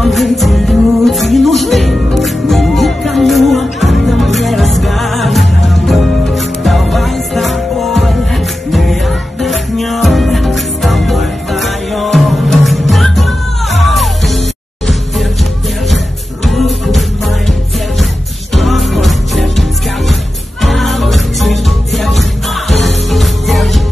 浪费几，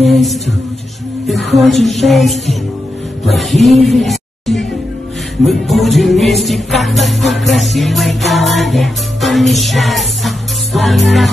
вместе Ты хочешь жести, плохие вести. Мы будем вместе, как в такой красивой голове. Помещается в слоях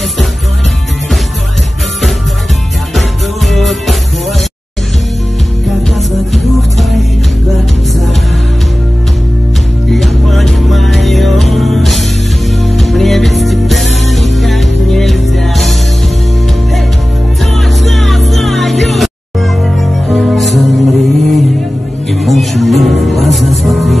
Больше мне в глаза смотри.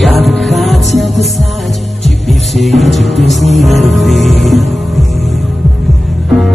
Я так хотел писать Тебе все эти песни о любви.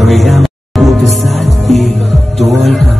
Но я могу писать их только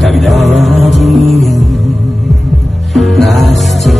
Когда я один. Прости,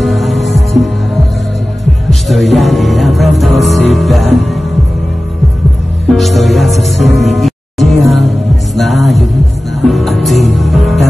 что я не оправдал себя Что я совсем не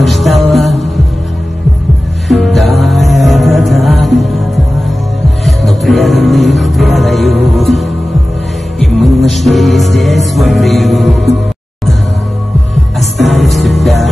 так ждала. Да, это так Но преданных предают И мы нашли здесь свой приют. Оставив себя